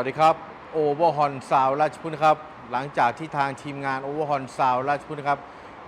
วัสดีครับโอเวอร์ฮอนซาวราชพุทธครับ หลังจากที่ทางทีมงานโอเวอร์ฮอนซาวราชพุทธครับ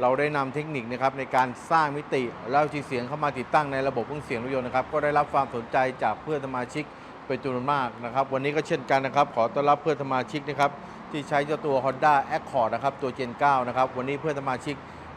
เราได้นำเทคนิคนะครับในการสร้างมิติแล้วจีเสียงเข้ามาติดตั้งในระบบเครื่องเสียงรถยนต์นะครับ ก็ได้รับความสนใจจากเพื่อนสมาชิกเป็นจำนวนมากนะครับ วันนี้ก็เช่นกันนะครับ ขอต้อนรับเพื่อนสมาชิกนะครับที่ใช้เจ้าตัว Honda Accord นะครับตัว Gen 9 นะครับ วันนี้เพื่อนสมาชิก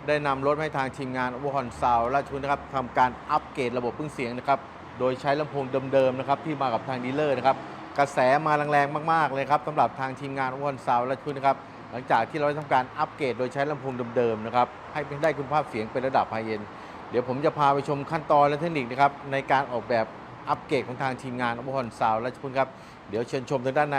ได้นำรถให้ทางทีมงาน o v e r h o n s o u n d ราชพุทธนะครับทำการอัปเกรดระบบเครื่องเสียงนะครับโดยใช้ลำโพงเดิมๆนะครับที่มากับทางดีลเลอร์นะครับ กระแสมาแรงๆมาก ๆ เลยครับสำหรับทางทีมงาน o v e r h o n s o u n d ราชพุทธนะครับ หลังจากที่เราได้ทำการอัปเกรดโดยใช้ลำโพงเดิมๆนะครับให้ได้คุณภาพเสียงเป็นระดับไฮเอ็นเดี๋ยวผมจะพาไปชมขั้นตอนและเทคนิคนะครับในการออกแบบอัปเกรดของทางทีมงาน o v e r h o n s o u n d ราชพุทธครับเดี๋ยวเชิญชมทางด้านใน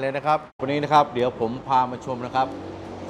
เลยนะครับ วันนี้นะครับเดี๋ยวผมพามาชมนะครับ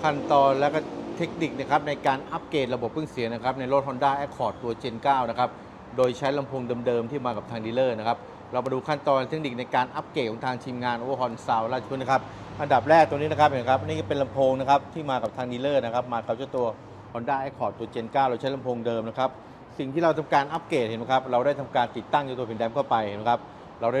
ขั้นตอนและก็เทคนิคนะครับในการอัปเกรดระบบเครื่องเสียงนะครับในรถ Honda Accord ตัว Gen 9 นะครับโดยใช้ลำโพงเดิมๆที่มากับทางดีลเลอร์นะครับ เรามาดูขั้นตอนเทคนิคในการอัปเกรดของทางทีมงาน Overhorn Sound ราชพฤกษ์นะครับ อันดับแรกตัวนี้นะครับเห็นไหมครับนี่เป็นลำโพงนะครับที่มากับทางดีลเลอร์นะครับมากับเจ้าตัว Honda Accord ตัว Gen 9เราใช้ลำโพงเดิมนะครับสิ่งที่เราทำการอัปเกรดเห็นไหมครับเราได้ทำการติดตั้งเจ้าตัวแผ่นแดมเข้าไปเห็นไหมครับเราได้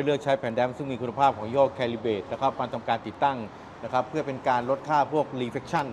เลือกใช้แผ่นแดมซึ่งมีคุณภาพของย่อ Calibrate นะครับมาทำการติดตั้งนะครับเพื่อเป็นการลดค่าพวก reflection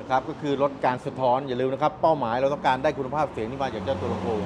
นะครับก็คือลดการสะท้อนอย่าลืมนะครับเป้าหมายเราต้องการได้คุณภาพเสียงที่มาจากเจ้าตัวลำโพง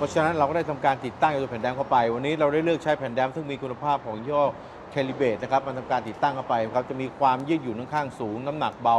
เพราะฉะนั้นเราก็ได้ทำการติดตั้งตัวแผ่นแดมเข้าไป วันนี้เราได้เลือกใช้แผ่นแดมซึ่งมีคุณภาพของย่อ Calibrate นะครับมาทำการติดตั้งเข้าไปครับจะมีความยืดหยุ่นค่อนข้างสูง น้ำหนักเบา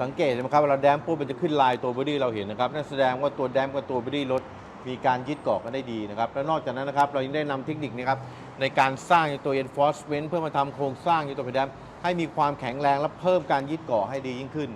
สังเกตนไหมครับเวลาแดมปุ๊บมันจะขึ้นลายตัวบอดี้เราเห็นนะครับนั่นแสดงว่าตัวแดมกับตัวบอดี้รถมีการยึดเกาะกันได้ดีนะครับและนอกจากนั้นนะครับเรายังได้นำเทคนิคนะครับในการสร้างตัว enforcement เพื่อมาทำโครงสร้างตัวแผ่นแดมให้มีความแข็งแรงและเพิ่มการยึดเกาะให้ดียิ่งขึ้น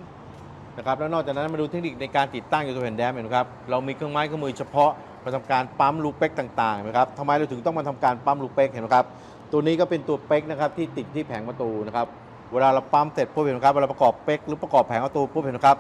นะครับแล้วนอกจากนั้นมาดูเทคนิคในการติดตั้งอยู่ตัวแผ่นแดมเห็นไหมครับเรามีเครื่องไม้เครื่องมือเฉพาะมาทำการปั๊มลูกเป๊กต่างๆนไหมครับทำไมเราถึงต้องมาทำการปั๊มลูกเป๊กเห็นไหมครับตัวนี้ก็เป็นตัวเป๊กนะครับที่ติดที่แผงประตูนะครับเวลาเราปั๊มเสร็จปุ๊บเห็นไหมครับเวลาประกอบเป๊กหรือประกอบแผงประตูปุ๊บเห็นไหมครับ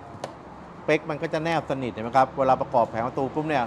เป๊กมันก็จะแนบสนิทเห็นไหมครับเวลาประกอบแผงประตูปุ๊บเนี่ย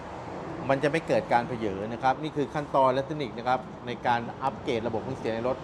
มันจะไม่เกิดการเผยนะครับนี่คือขั้นตอนและเทคนิคนะครับในการอัปเกรดระบบเครื่องเสียงในรถ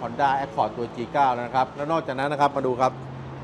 Honda Accord ตัว G9 แล้วนะครับแล้วนอกจากนั้นนะครับมาดูครับ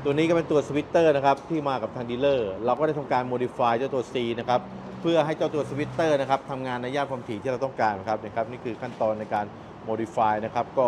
ตัวนี้ก็เป็นตัวสวิตเตอร์นะครับที่มากับทางดีลเลอร์ เราก็ได้ทำการโมดิฟายเจ้าตัว C นะครับเพื่อให้เจ้าตัวสวิตเตอร์นะครับทำงานในย่านความถี่ที่เราต้องการนะครับนะครับนี่คือขั้นตอนในการโมดิฟายนะครับก็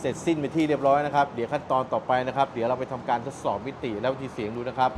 เสร็จสิ้นไปที่เรียบร้อยนะครับ เดี๋ยวขั้นตอนต่อไปนะครับ เดี๋ยวเราไปทำการทดสอบมิติและวิธีเสียงดูนะครับ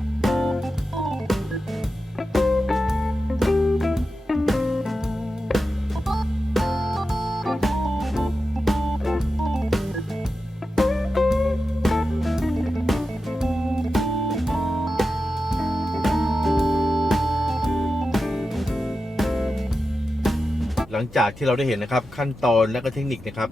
งจากที่เราได้เห็นนะครับ ขั้นตอนและก็เทคนิคนะครับ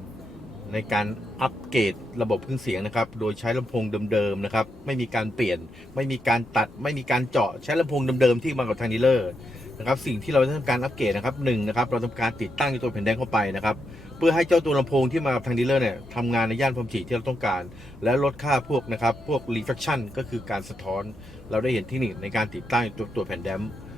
ในการอัปเกรดระบบเครื่องเสียงนะครับ โดยใช้ลำโพงเดิมๆนะครับ ไม่มีการเปลี่ยน ไม่มีการตัด ไม่มีการเจาะใช้ลำโพงเดิมๆที่มากับทางดีลเลอร์นะครับสิ่งที่เราได้ทำการอัปเกรดนะครับหนึ่งนะครับ เราทำการติดตั้งตัวแผ่นแดงเข้าไปนะครับ เพื่อให้เจ้าตัวลำโพงที่มากับทางดีลเลอร์เนี่ยทำงานในย่านความถี่ที่เราต้องการ และลดค่าพวกนะครับ พวก reflection ก็คือการสะท้อน เราได้เห็นเทคนิคในการติดตั้งตัวตัวแผ่นแดม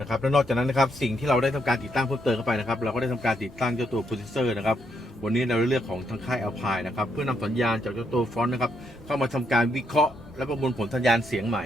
นะครับและนอกจากนั้นนะครับสิ่งที่เราได้ทำการติดตั้งเพิ่มเติมเข้าไปนะครับเราก็ได้ทำการติดตั้งเจ้าตัวโปรเซสเซอร์นะครับวันนี้เราได้เลือกของทางค่ายอัลพายนะครับเพื่อนำสัญญาณจากเจ้าตัวฟอนต์นะครับเข้ามาทำการวิเคราะห์ และประมวลผลสัญญาณเสียงใหม่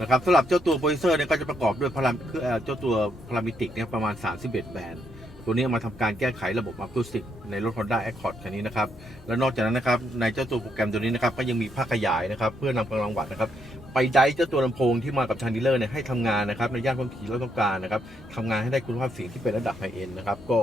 นะครับสำหรับเจ้าตัวโปรเซสเซอร์เนี่ยก็จะประกอบด้วยพลังคือเอ่อเจ้าตัวพารามิติกเนี่ยประมาณ 31 แบนด์ ตัวนี้มาทำการแก้ไขระบบอะคูสติกในรถ Honda Accord คันนี้นะครับ และนอกจากนั้นนะครับในเจ้าตัวโปรแกรมตัวนี้นะครับก็ยังมีภาคขยายนะครับ เพื่อนำกำลังวัตต์นะครับ ไปไดเจ้าตัวลำโพงที่มากับทางดีลเลอร์เนี่ยให้ทำงานนะครับในย่านความถี่เราต้องการนะครับทำงานให้ได้คุณภาพเสียงที่เป็นระดับไฮเอ็นนะครับก็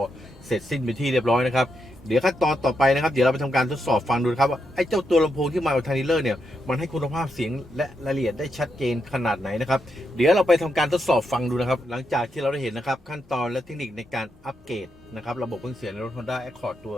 เสร็จสิ้นไปนที่เรียบร้อยนะครับเดี๋ยวขั้นตอนต่อไปนะครับเดี๋ยวเราไปทำการทดสอบฟังดูครับว่าไอ้เจ้าตัวลำโพงที่มากับทางดีลเลอร์เนี่ยมันให้คุณภาพเสียงและรายละเอียดได้ชัดเจนขนาดไหนนะครับเดี๋ยวเราไปทำการทดสอบฟังดูนะครับ หลังจากที่เราได้เห็นนะครับขั้นตอนและเทคนิคในการอัปเกรดนะครับระบบเครื่องเสียงในรถ Honda Accord ตัว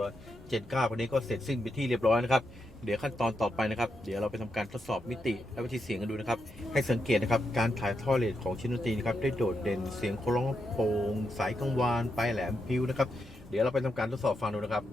Gen 9วันนี้ก็เสร็จสิ้นไปที่เรียบร้อยนะครับ เดี๋ยวขั้นตอนต่อไปนะครับ เดี๋ยวเราไปทำการทดสอบมิติและวิธีเสียงกันดูนะครับ ให้สังเกตนะครับการถ่ายทอดเรทของชิ้นดนตรีนะครับได้โดดเด่นเสียงโคร้องโปร่งสายกังวานปลายแหลมพิ้วนะครับเดี๋ยวเราไปทำการทดสอบฟังดูนะครับ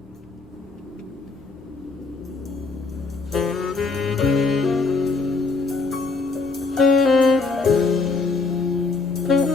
I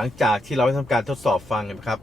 ลังจากที่เราได้ทำการทดสอบฟังนะครับ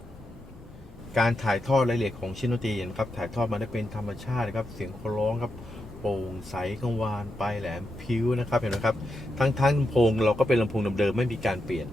การถ่ายทอดรายละเอียดของชิ้นดนตรีนะครับ ถ่ายทอดมาได้เป็นธรรมชาตินะครับ เสียงโคร้องครับ โปร่งใสกังวานปลายแหลมพิ้วนะครับ เห็นไหมครับ ทั้งทั้งลำโพงเราก็เป็นลำโพงเดิมๆไม่มีการเปลี่ยน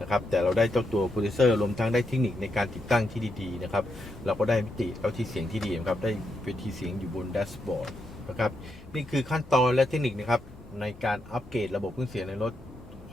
นะครับ แต่เราได้เจ้าตัวโปรดิวเซอร์รวมทั้งได้เทคนิคในการติดตั้งที่ดีๆนะครับ เราก็ได้มิติเอาที่เสียงที่ดีนะครับ ได้เวทีเสียงอยู่บนแดชบอร์ดนะครับ นี่คือขั้นตอนและเทคนิคนะครับในการอัปเกรดระบบเครื่องเสียงในรถ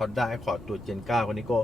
Honda Accord ตัว Gen 9วันนี้ก็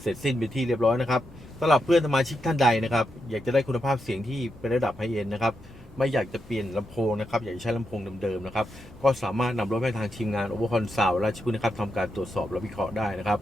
เสร็จสิ้นไปที่เรียบร้อยนะครับสำหรับเพื่อนสมาชิกท่านใดนะครับ อยากจะได้คุณภาพเสียงที่เป็นระดับไฮเอ็นนะครับไม่อยากจะเปลี่ยนลำโพงนะครับ อยากใช้ลำโพงเดิมๆนะครับ ก็สามารถนำรถไปทางทีมงาน Overcon Sound ราชพฤกษ์นะครับทำการตรวจสอบและวิเคราะห์ได้นะครับ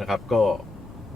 นะครับ ก็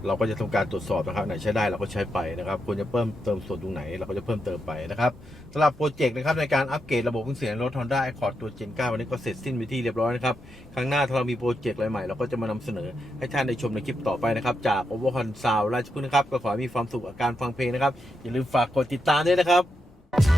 เราก็จะทำการตรวจสอบนะครับไหนใช้ได้เราก็ใช้ไปนะครับควรจะเพิ่มเติมส่วนตรงไหนเราก็จะเพิ่มเติมไปนะครับสำหรับโปรเจกต์นะครับในการอัปเกรดระบบเครื่องเสียงรถ Honda Accord ตัว Gen 9 วันนี้ก็เสร็จสิ้นไปที่เรียบร้อยนะครับครั้งหน้าถ้าเรามีโปรเจกต์อะไรใหม่เราก็จะมานำเสนอให้ท่านได้ชมในคลิปต่อไปนะครับจาก Overcon Sound ราชพฤกษ์นะครับก็ขอให้มีความสุขกับการฟังเพลงนะครับอย่าลืมฝากกดติดตามด้วยนะครับ